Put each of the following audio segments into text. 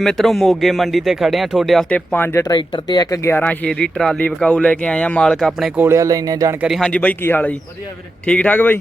ਮਿੱਤਰੋ ਮੋਗੇ ਮੰਡੀ ਤੇ ਖੜੇ ਆ ਤੁਹਾਡੇ ਵਾਸਤੇ ਪੰਜ ਟਰੈਕਟਰ ਤੇ ਇੱਕ 11 ਛੇ ਦੀ ਟਰਾਲੀ ਵਿਕਾਊ ਲੈ ਕੇ ਆਏ ਆ ਮਾਲਕ ਆਪਣੇ ਕੋਲੇ ਆ ਲੈਣੇ ਜਾਣਕਾਰੀ। ਹਾਂਜੀ ਬਾਈ ਕੀ ਹਾਲ ਹੈ ਜੀ? ਵਧੀਆ ਵੀਰੇ। ਠੀਕ ਠਾਕ ਬਾਈ।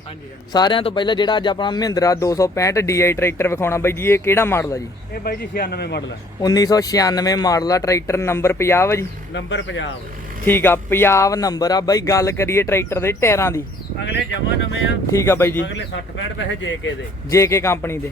ਸਾਰਿਆਂ ਤੋਂ ਪਹਿਲਾਂ ਜਿਹੜਾ ਅੱਜ ਆਪਣਾ ਮਹਿੰਦਰਾ 265 DI ਟਰੈਕਟਰ ਵਿਖਾਉਣਾ ਬਾਈ ਜੀ ਇਹ ਕਿਹੜਾ ਮਾਡਲ ਆ ਜੀ? ਇਹ ਬਾਈ ਜੀ 96 ਮਾਡਲ ਹੈ 1996 ਮਾਡਲ ਆ ਟਰੈਕਟਰ ਨੰਬਰ 50 ਆ ਜੀ? ਨੰਬਰ ਪੰਜਾਬ ਠੀਕ ਆ 50 ਨੰਬਰ ਆ। ਬਾਈ ਗੱਲ ਕਰੀਏ ਟਰੈਕਟਰ ਦੇ ਟਾਇਰਾਂ ਦੀ। ਅਗਲੇ ਜਮਾ ਨਵੇਂ ਆ। ਠੀਕ ਆ ਬਾਈ ਜੀ। ਅਗਲੇ 60 65 ਪੈਸੇ ਦੇ। JK ਕੰਪਨੀ ਦੇ।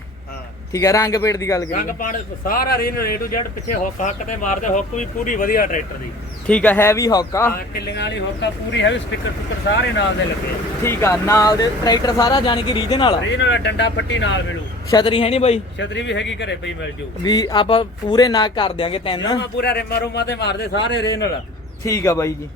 ਠੀਕ ਆ ਰੰਗ ਪੇੜ ਦੀ ਗੱਲ ਰੰਗ ਕਰੀਏ ਪਾਣ ਸਾਰਾ ਰੀਨ ਏ ਟੂ ਜ਼ੈਡ ਪਿੱਛੇ ਹੁੱਕ ਹੱਕ ਤੇ ਮਾਰਦੇ ਹੁੱਕ ਵੀ ਪੂਰੀ ਵਧੀਆ ਟਰੈਕਟਰ ਦੀ। ਠੀਕ ਆ ਹੈਵੀ ਹੌਕ ਆ। ਹਾਂ ਕਿੱਲੀਆਂ ਵਾਲੀ ਹੁੱਕ ਆ ਪੂਰੀ ਹੈਵੀ ਸਟicker ਟੁੱਕਰ ਸਾਰੇ ਨਾਲ ਦੇ ਲੱਗੇ ਠੀਕ ਆ ਨਾਲ ਦੇ ਟਰੈਕਟਰ ਸਾਰਾ ਜਾਣੀ ਕਿ ਰੀਜਨ ਵਾਲਾ ਰੀਨ ਵਾਲਾ ਡੰਡਾ ਪੱਟੀ ਨਾਲ ਮਿਲੂ। ਛਤਰੀ ਹੈ ਨਹੀਂ ਬਾਈ? ਛਤਰੀ ਵੀ ਹੈਗੀ ਘਰੇ ਪਈ ਮਿਲ ਜੂ। ਵੀ ਆਪਾਂ ਪੂਰੇ ਨਾ ਕਰ ਦਿਆਂਗੇ ਤਿੰਨ। ਜਮਾ ਪੂਰਾ ਰੇਮਾ ਰੂਮਾ ਤੇ ਮਾਰਦੇ ਸਾਰੇ ਰੀਨ ਵਾਲਾ ਠੀਕ ਆ ਬਾਈ ਜੀ।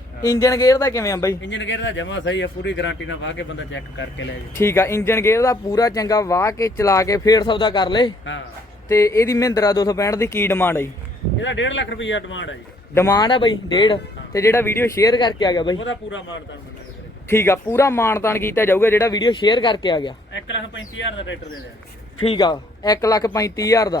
ਇੰਜਨ ਗੇਅਰ ਦਾ ਕਿਵੇਂ ਆ ਬਾਈ? ਇੰਜਨ ਗੇਅਰ ਦਾ ਜਮਾ ਸਹੀ ਆ ਪੂਰੀ ਗਾਰੰਟੀ ਨਾਲ ਵਾਹ ਕੇ ਬੰਦਾ ਚੈੱਕ ਕਰਕੇ ਲੈ ਜੇ ਠੀਕ ਆ ਇੰਜਨ ਗੇਅਰ ਦਾ ਪੂਰਾ ਚੰਗਾ ਵਾਹ ਕੇ ਚਲਾ ਕੇ ਫੇਰ ਸੌਦਾ ਕਰ ਲੇ। ਹਾਂ। ਤੇ ਇਹਦੀ ਮਹਿੰਦਰਾ 265 ਦੀ ਕੀ ਡਿਮਾਂਡ ਜੀ? ਇਹਦਾ 1.5 ਲੱਖ ਰੁਪਈਆ ਡਿਮਾਂਡ ਆ ਜੀ। ਡਿਮਾਂਡ ਹੈ ਬਾਈ ਡੇਢ। ਤੇ ਜਿਹੜਾ ਵੀਡੀਓ ਸ਼ੇਅਰ ਕਰਕੇ ਆ ਗਿਆ ਬਾਈ? ਉਹਦਾ ਪੂਰਾ ਮਾਰਦਾ ਬੰਦਾ ਠੀਕ ਆ ਪੂਰਾ ਮਾਨਤਾਨ ਕੀਤਾ ਜਾਊਗਾ ਜਿਹੜਾ ਵੀਡੀਓ ਸ਼ੇਅਰ ਕਰਕੇ ਆ ਗਿਆ। 1 ਲੱਖ 35000 ਦਾ ਟਰੈਕਟਰ ਦੇ ਦੇ ਠੀਕ ਆ 135000 ਦਾ।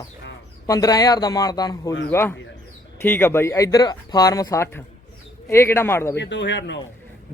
ਹਾਂ। 15000 ਦਾ ਮਾਨਤਾਨ ਹੋ ਜਾਊਗਾ। ਠੀਕ ਆ ਬਾਈ ਇੱਧਰ ਫਾਰਮ 60 ਇਹ ਕਿਹੜਾ ਮਾਡਲ ਆ ਇਹ ਬਾਈ 2009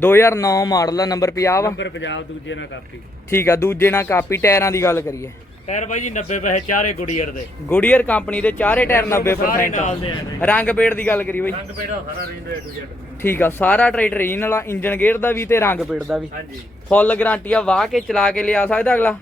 2009 ਮਾਡਲ ਆ ਨੰਬਰ 50 ਵਾ। ਨੰਬਰ ਪੰਜਾਬ ਦੂਜੇ ਨਾਲ ਕਾਪੀ। ਠੀਕ ਆ ਦੂਜੇ ਨਾਲ ਕਾਪੀ ਟਾਇਰਾਂ ਦੀ ਗੱਲ ਕਰੀਏ। ਟਾਇਰ ਬਾਈ ਜੀ 90 ਪੈਸੇ ਚਾਰੇ ਗੁੜੀਅਰ ਦੇ। ਗੁਡੀਅਰ ਕੰਪਨੀ ਦੇ ਚਾਰੇ ਟਾਇਰ ਸਾਰੇ 90% ਨਾਲ ਦੇ ਆ ਨੇ ਰੰਗ ਪੇੜ ਦੀ ਗੱਲ ਕਰੀ ਬਾਈ। ਰੰਗ ਪੇੜਾ ਸਾਰਾ ਰੇਂਜ ਏ ਟੂ ਠੀਕ ਆ ਸਾਰਾ ਟਰੈਕਟਰ ਰੀਨ ਵਾਲਾ ਇੰਜਨ ਗੇਅਰ ਦਾ ਵੀ ਤੇ ਰੰਗ ਪੇੜ ਦਾ ਵੀ। ਹਾਂਜੀ। ਫੁੱਲ ਗਾਰੰਟੀ ਆ ਵਾਹ ਕੇ ਚਲਾ ਕੇ ਲਿਆ ਸਕਦਾ ਅਗਲਾ।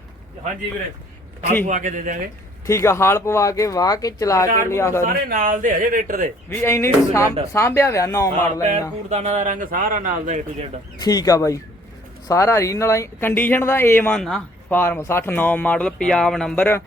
ਹਾਂਜੀ ਵੀਰੇ। ਆਪ ਆ ਕੇ ਦੇ ਦਿਆਂਗੇ। ਠੀਕ ਆ ਹਾਲ ਪਵਾ ਕੇ ਵਾਹ ਕੇ ਚਲਾ ਕੇ ਲਿਆ ਸਕਦਾ ਸਾਰੇ। ਨਾਲ ਦੇ ਹਜੇ ਟਰੈਕਟਰ ਦੇ। ਵੀ ਇੰਨੀ ਸਾਂਭ- ਸਾਂਭਿਆ ਹੋਇਆ ਨੌ ਮਾਡਲ ਪੈਰ ਇਹਨਾਂ ਪੂਰਦਾਨਾ ਦਾ ਰੰਗ ਸਾਰਾ ਨਾਲ ਦਾ ਏ ਟੂ ਜ਼ੈਡ ਠੀਕ ਆ ਬਾਈ। ਸਾਰਾ ਰੀਨ ਵਾਲਾ ਕੰਡੀਸ਼ਨ ਦਾ A1 ਆ ਫਾਰਮ 69 ਮਾਡਲ ਪੰਜਾਬ ਨੰਬਰ।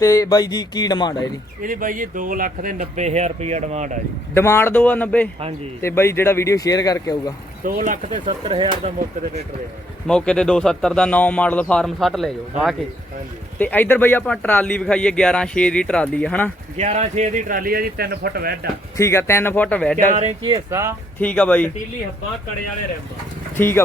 ਤੇ ਬਾਈ ਜੀ ਕੀ ਡਿਮਾਂਡ ਆ ਇਹਦੀ? ਇਹਦੀ ਬਾਈ ਜੀ 2 ਲੱਖ ਦੇ 90000 ਰੁਪਈਆ ਡਿਮਾਂਡ ਆ ਜੀ। ਡਿਮਾਂਡ ਦੋ ਆ 90 ਹਾਂਜੀ। ਤੇ ਬਾਈ ਜਿਹੜਾ ਵੀਡੀਓ ਸ਼ੇਅਰ ਕਰਕੇ ਆਊਗਾ। 2 ਲੱਖ ਤੇ 70000 ਦਾ ਮੁੱਕ ਦੇ ਟਰੈਕਟਰ ਦੇ ਮੌਕੇ ਤੇ 270 ਦਾ 9 ਮਾਡਲ ਫਾਰਮ 60 ਲੈ ਜਾਓ ਵਾਹ ਕੇ। ਹਾਂਜੀ ਤੇ ਇੱਧਰ ਬਈ ਆਪਾਂ ਟਰਾਲੀ ਵਿਖਾਈਏ 11 6 ਦੀ ਟਰਾਲੀ ਆ ਹਨਾ? 11 6 ਦੀ ਟਰਾਲੀ ਆ ਜੀ 3 ਫੁੱਟ ਵੈਡ ਆ। ਠੀਕ ਆ 3 ਫੁੱਟ ਵੈਡ 4 ਇੰਚ ਹਿੱਸਾ। ਠੀਕ ਆ ਬਾਈ। ਟੀਲੀ ਹੱਪਾ ਕੜੇ ਵਾਲੇ ਰੈਂਪ ਠੀਕ ਆ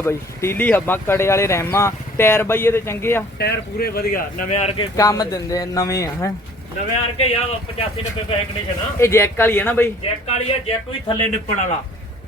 ਬਾਈ। ਟੀਲੀ ਹੱਬਾਂ ਕੜੇ ਵਾਲੇ ਰੈਮਾਂ ਟਾਇਰ ਬਾਈ ਇਹਦੇ ਚੰਗੇ ਆ। ਟਾਇਰ ਪੂਰੇ ਵਧੀਆ ਨਵੇਂ ਅਰਗੇ ਕੰਮ ਦਿੰਦੇ ਆ, ਨਵੇਂ ਆ ਹੈ। ਨਵੇਂ ਅਰਗੇ ਯਾ 85 90 ਪੈਸੇ ਕੰਡੀਸ਼ਨ ਆ। ਇਹ ਜੈਕ ਵਾਲੀ ਆ ਨਾ ਬਾਈ? ਜੈਕ ਵਾਲੀ ਆ ਜੈਕ ਵੀ ਥੱਲੇ ਨਿੱਪਣ ਵਾਲਾ।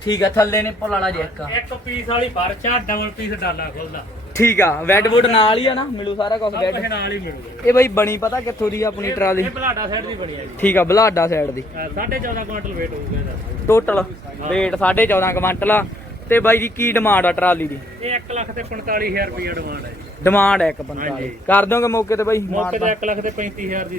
ਠੀਕ ਆ ਥੱਲੇ ਨੇ ਪੁੱਲ ਵਾਲਾ ਜੈਕ ਆ। ਇੱਕ ਪੀਸ ਵਾਲੀ ਫਰਚ ਆ ਡਬਲ ਪੀਸ ਡਾਲਾ ਖੁੱਲਦਾ। ਠੀਕ ਆ ਵੈਡਵੁੱਡ ਨਾਲ ਹੀ ਆ ਨਾ ਮਿਲੂ ਸਾਰਾ ਕੁਝ ਵੈਡ ਕੁਝ ਨਾਲ ਹੀ ਮਿਲੂਗਾ ਇਹ ਬਾਈ ਬਣੀ ਪਤਾ ਕਿੱਥੋਂ ਦੀ ਆ ਆਪਣੀ ਟਰਾਲੀ? ਇਹ ਬਲਾਡਾ ਸਾਈਡ ਦੀ ਬਣੀ ਆ ਜੀ। ਠੀਕ ਆ ਬਲਾਡਾ ਸਾਈਡ ਦੀ। ਅਹ ਸਾਢੇ 14 ਕੁਇੰਟਲ weight ਹੋਊਗਾ ਇਹਦਾ। ਟੋਟਲ weight 14.5 ਕੁਇੰਟਲ ਆ। ਤੇ ਬਾਈ ਜੀ ਕੀ ਡਿਮਾਂਡ ਆ ਟਰਾਲੀ ਦੀ? ਇਹ 1 ਲੱਖ ਤੇ 45000 ਰੁਪਏ ਡਿਮਾਂਡ ਹੈ ਜੀ। ਡਿਮਾਂਡ ਹੈ ਇੱਕ 45 ਹਾਂਜੀ। ਕਰ ਦੋਗੇ ਮੌਕੇ ਤੇ ਬਾਈ? ਮੌਕੇ ਤੇ 1 ਲੱਖ ਤੇ 35000 ਦੀ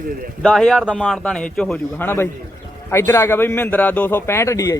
ਦੇ ਦਿਆ। 10000 ਦਾ ਮਾਨ ਤਾਂ ਇਹ ਚ ਹੋ ਜਾਊਗਾ ਹਨਾ ਬਾਈ? ਇੱਧਰ ਆ ਗਿਆ ਬਾਈ ਮਹਿੰਦਰਾ 265 DI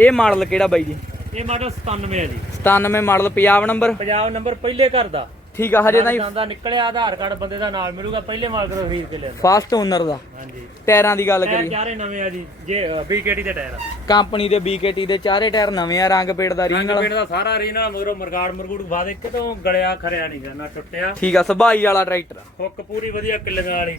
ਇਹ ਮਾਡਲ ਕਿਹੜਾ ਬਾਈ ਜੀ? ਇਹ ਮਾਡਲ 97 ਹੈ ਜੀ। 97 model Punjab number? Punjab number ਪਹਿਲੇ ਘਰ ਦਾ। ਠੀਕ ਆ ਹਜੇ ਤਾਂ ਦਾ ਨਿਕਲਿਆ ਆਧਾਰ ਕਾਰਡ ਬੰਦੇ ਦਾ ਨਾਲ ਮਿਲੂਗਾ ਪਹਿਲੇ ਮਾਲਕ ਤੋਂ ਖਰੀਦ ਕੇ ਲਿਆ ਫਸਟ ਓਨਰ ਦਾ। ਹਾਂਜੀ। ਟਾਇਰਾਂ ਦੀ ਗੱਲ ਕਰੀਏ। ਚਾਰੇ ਨਵੇਂ ਆ ਜੀ ਜੇ ਬੀਕੇਟੀ ਦੇ ਟਾਇਰ ਆ। ਕੰਪਨੀ ਦੇ BKT ਦੇ ਚਾਰੇ ਟਾਇਰ ਨਵੇਂ ਆ ਰੰਗ ਪੇੜ ਦਾ ਰੀਨ ਰੰਗ ਵਾਲਾ ਪੇਂਟ ਦਾ ਸਾਰਾ ਰੀਨਲ ਮਗਰੋਂ ਮਰਗਾੜ ਮਰਗੂੜ ਬਾਦ ਇੱਕ ਤੋਂ ਗਲਿਆ ਖਰਿਆ ਨਹੀਂ ਗਾ ਨਾ ਟੁੱਟਿਆ। ਠੀਕ ਆ ਸਬਾਈ ਵਾਲਾ ਟਰੈਕਟਰ। ਹੁੱਕ ਪੂਰੀ ਵਧੀਆ ਕਿੱਲੀਆਂ ਵਾਲੀ।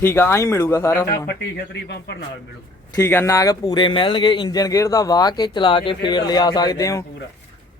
ਠੀਕ ਆ ਆਈ ਮਿਲੂਗਾ ਸਾਰਾ ਸਮਾਨ। ਫੱਟੀ ਛਤਰੀ ਬੰਪਰ ਨਾਲ ਮਿਲੂ। ਠੀਕ ਆ ਨਾਗ ਪੂਰੇ ਮਿਲਣਗੇ ਇੰਜਨ ਗੇਅਰ ਦਾ ਵਾਹ ਕੇ ਚਲਾ ਕੇ ਫੇਰ ਲਿਆ ਸਕਦੇ ਹੋ।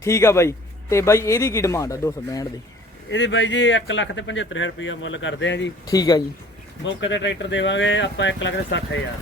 ਠੀਕ ਆ ਬਾਈ ਤੇ ਬਾਈ ਇਹਦੀ ਕੀ ਡਿਮਾਂਡ ਆ 265 ਦੀ? ਇਹਦੀ ਬਾਈ ਜੀ 1 ਲੱਖ ਤੇ 75000 ਰੁਪਇਆ ਮੁੱਲ ਕਰਦੇ ਆ ਜੀ। ਠੀਕ ਆ ਜੀ। ਮੌਕੇ ਤੇ ਟਰੈਕਟਰ ਦੇਵਾਂਗੇ ਆਪਾਂ 1 ਲੱਖ ਤੇ 60000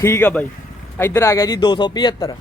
ਠੀਕ ਆ ਬਾਈ। ਇੱਧਰ ਆ ਗਿਆ ਜੀ 275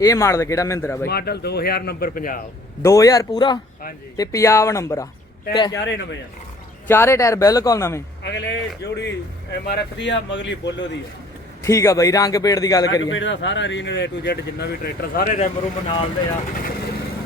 ਇਹ ਮਾਡਲ ਕਿਹੜਾ ਮਹਿੰਦਰਾ ਬਾਈ? Model 2000 number Punjab. 2000 ਪੂਰਾ? ਹਾਂਜੀ। ਤੇ ਪੰਜਾਬ ਨੰਬਰ ਆ। ਟਾਇਰ ਚਾਰੇ ਨਵੇਂ ਆ। ਚਾਰੇ ਟਾਇਰ ਬਿਲਕੁਲ ਨਵੇਂ। ਅਗਲੇ ਜੋੜੀ ਐਮਆਰਐਫ ਦੀ ਆ ਮਗਲੀ ਬੋਲੋ ਦੀ ਆ। ਠੀਕ ਆ ਬਾਈ ਰੰਗ ਪੇੜ ਦੀ ਗੱਲ ਕਰੀਏ। ਪੇੜ ਦਾ ਸਾਰਾ ਰੀਨਲ ਏ ਟੂ ਜ਼ੈਡ ਜਿੰਨਾ ਵੀ ਟਰੈਕਟਰ ਸਾਰੇ ਰੈਮ ਰੂਮ ਨਾਲ ਦੇ ਆ।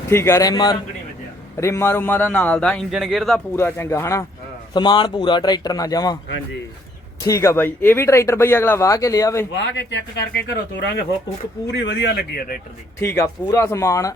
ਠੀਕ ਆ ਰੇਮਾ ਰੰਗ ਨਹੀਂ ਵੱਜਿਆ। ਰਿਮਾ ਰੁਮਾ ਦਾ ਨਾਲ ਦਾ ਇੰਜਨ ਗੇਅਰ ਦਾ ਪੂਰਾ ਚੰਗਾ ਹਨਾ? ਹਾਂ। ਸਮਾਨ ਪੂਰਾ ਟਰੈਕਟਰ ਨਾ ਜਾਵਾਂ ਹਾਂਜੀ। ਠੀਕ ਆ ਬਾਈ ਇਹ ਵੀ ਟਰੈਕਟਰ ਬਾਈ ਅਗਲਾ ਵਾਹ ਕੇ ਲਿਆ ਵੇ ਵਾਹ ਕੇ ਚੈੱਕ ਕਰਕੇ ਘਰੋਂ ਤੋਰਾਂਗੇ ਹੁੱਕ ਹੁੱਕ ਪੂਰੀ ਵਧੀਆ ਲੱਗੀ ਆ ਟਰੈਕਟਰ ਦੀ। ਠੀਕ ਆ ਪੂਰਾ ਸਮਾਨ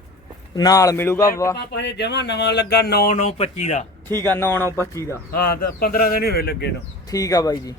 ਨਾਲ ਮਿਲੂਗਾ ਵਾਹ। ਪਾਪਾ ਹਜੇ ਜਮਾ ਨਵਾਂ ਲੱਗਾ 9925 ਦਾ। ਠੀਕ ਆ 9925 ਦਾ। ਹਾਂ ਤਾਂ 15 ਦਿਨ ਹੀ ਹੋਏ ਲੱਗੇ ਨੂੰ। ਠੀਕ ਆ ਬਾਈ ਜੀ।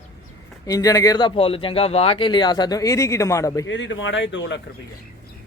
ਇੰਜਨ ਗੇਅਰ ਦਾ ਫੁੱਲ ਚੰਗਾ ਵਾਹ ਕੇ ਲਿਆ ਸਕਦੇ ਹੋ। ਇਹਦੀ ਕੀ ਡਿਮਾਂਡ ਆ ਬਾਈ? ਇਹਦੀ ਡਿਮਾਂਡ ਆਈ 2 ਲੱਖ ਰੁਪਈਆ।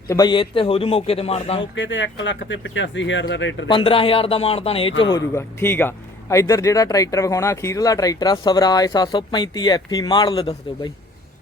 ਤੇ ਬਾਈ ਇਹ ਤੇ ਹੋ ਜੂ ਮੌਕੇ ਤੇ ਮਾਨਤਾ ਮੌਕੇ ਤੇ 1 ਲੱਖ ਤੇ 85000 ਦਾ ਟਰੈਕਟਰ ਦੇ। 15000 ਦਾ ਮਾਨਤਾ ਇਹ ਚ ਹੋ ਜੂਗਾ। ਠੀਕ ਆ। ਇੱਧਰ ਜਿਹੜਾ ਟਰੈਕਟਰ ਵਿਖਾਉਣਾ ਅਖੀਰਲਾ ਟਰੈਕਟਰ ਆ ਸਵਰਾਜ 735 ਐਫਈ ਮਾਡਲ ਦੱਸ ਦਿਓ ਬਾਈ।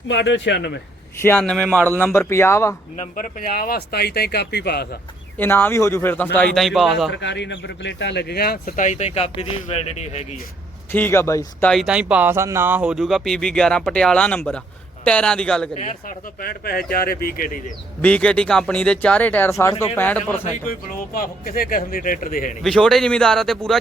ਮਾਡਲ 96 96 ਮਾਡਲ ਨੰਬਰ 50 ਆ ਨੰਬਰ 50 ਆ 27 ਤਾਈਂ ਕਾਪੀ ਪਾਸ ਆ। ਇਹ ਨਾ ਵੀ ਹੋ ਜੂ ਫਿਰ ਤਾਂ 27 ਤਾਂ ਹੀ ਪਾਸ ਆ। ਸਰਕਾਰੀ ਨੰਬਰ ਪਲੇਟਾਂ ਲੱਗੀਆਂ 27 ਤਾਈਂ ਕਾਪੀ ਦੀ ਵੀ ਵੈਲਿਡਿਟੀ ਹੈਗੀ ਆ। ਠੀਕ ਆ ਬਾਈ 27 ਤਾਂ ਹੀ ਪਾਸ ਆ ਨਾ ਹੋ ਜਾਊਗਾ PB 11 ਪਟਿਆਲਾ ਨੰਬਰ ਆ। ਟਾਇਰਾਂ ਦੀ ਗੱਲ ਕਰੀਏ। ਟਾਇਰ 60 ਤੋਂ 65 ਪੈਸੇ ਚਾਰੇ BKT ਦੇ। BKT ਕੰਪਨੀ ਦੇ ਚਾਰੇ ਟਾਇਰ 60 ਤੋਂ ਇਹਦਾ ਜਮਾਂ 65% ਕੋਈ ਬਲੋ ਭਾ ਕਿਸੇ ਕਿਸਮ ਦੀ ਟਰੈਕਟਰ ਦੇ ਹੈ ਨਹੀਂ। ਵੀ ਛੋਟੇ ਜ਼ਿਮੀਦਾਰ ਆ ਤੇ ਪੂਰਾ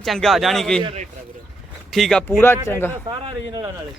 ਚੰਗਾ ਜਾਣੀ ਕਿ। ਆ। ਠੀਕ ਆ ਪੂਰਾ ਚੰਗਾ। ਸਾਰਾ ਓਰੀਜਨਲ ਆ ਨਾਲੇ।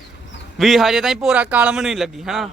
ਵੀ ਹਜੇ ਤਾਈਂ ਭੋਰਾ ਕਾਲਮ ਨਹੀਂ ਲੱਗੀ ਹਨਾ?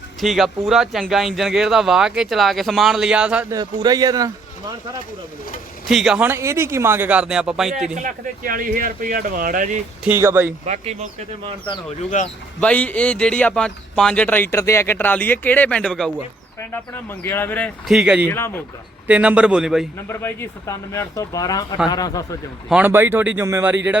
ਠੀਕ ਆ ਪੂਰਾ ਚੰਗਾ ਇੰਜਨ ਗੇਅਰ ਦਾ ਵਾਹ ਕੇ ਚਲਾ ਕੇ ਸਮਾਨ ਲਿਆ ਪੂਰਾ ਹੀ ਆ ਇਹਦਾ। ਸਮਾਨ ਸਾਰਾ ਪੂਰਾ ਮਿਲੂਗਾ। ਠੀਕ ਆ ਹੁਣ ਇਹਦੀ ਕੀ ਮੰਗ ਕਰਦੇ ਆ ਆਪਾਂ 35 ਦੀ 1 ਲੱਖ ਦੇ 40000 ਰੁਪਇਆ ਡਿਮਾਂਡ ਹੈ ਜੀ। ਠੀਕ ਆ ਬਾਈ। ਬਾਕੀ ਮੌਕੇ ਤੇ ਮਾਨਤਾਨ ਹੋ ਜਾਊਗਾ। ਬਾਈ ਇਹ ਜਿਹੜੀ ਆਪਾਂ ਪੰਜ ਟਰੈਕਟਰ ਤੇ ਇੱਕ ਟਰਾਲੀ ਹੈ ਕਿਹੜੇ ਪਿੰਡ ਵਿਕਾਊ ਆ? ਪਿੰਡ ਆਪਣਾ ਮੰਗੇ ਵਾਲਾ ਵੀਰੇ। ਠੀਕ ਹੈ ਜੀ। ਜ਼ਿਲ੍ਹਾ ਮੋਗਾ। ਤੇ ਨੰਬਰ ਬੋਲੀ ਬਾਈ। ਨੰਬਰ ਬਾਈ ਜੀ 97812 18734 ਹੁਣ ਬਾਈ ਤੁਹਾਡੀ ਜ਼ਿੰਮੇਵਾਰੀ ਜਿਹੜਾ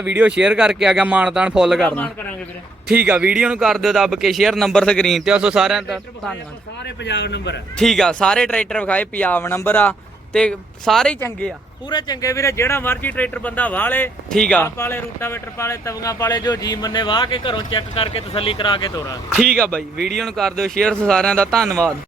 ਵੀਡੀਓ ਸ਼ੇਅਰ ਕਰਕੇ ਆ ਗਿਆ ਮਾਨਤਾਨ ਫੁੱਲ ਕਰਨਾ। ਮਾਨ ਕਰਾਂਗੇ ਵੀਰੇ। ਠੀਕ ਆ ਵੀਡੀਓ ਨੂੰ ਕਰ ਦਿਓ ਦੱਬ ਕੇ ਸ਼ੇਅਰ ਨੰਬਰ ਸਕਰੀਨ ਤੇ ਉਸੋ ਸਾਰਿਆਂ ਦਾ ਧੰਨਵਾਦ। ਸਾਰੇ ਪੰਜਾਬ ਨੰਬਰ ਠੀਕ ਆ ਸਾਰੇ ਟਰੈਕਟਰ ਵਿਖਾਏ ਪੰਜਾਬ ਨੰਬਰ ਆ। ਤੇ ਸਾਰੇ ਹੀ ਚੰਗੇ ਆ। ਪੂਰੇ ਚੰਗੇ ਵੀਰੇ ਜਿਹੜਾ ਮਰਜ਼ੀ ਟਰੈਕਟਰ ਬੰਦਾ ਵਾਲੇ ਠੀਕ ਆ। ਆਪ ਵਾਲੇ ਰੂਟਾਵੇਟਰ ਵਾਲੇ ਤਵੀਆਂ ਵਾਲੇ ਜੋ ਜੀ ਮੰਨੇ ਵਾਹ ਕੇ ਘਰੋਂ ਚੈੱਕ ਕਰਕੇ ਤਸੱਲੀ ਕਰਾ ਕੇ ਤੋਰਾਂਗੇ। ਠੀਕ ਆ ਬਾਈ ਵੀਡੀਓ ਨੂੰ ਕਰ ਦਿਓ ਸ਼ੇਅਰ ਸਾਰਿਆਂ ਦਾ ਧੰਨਵਾਦ।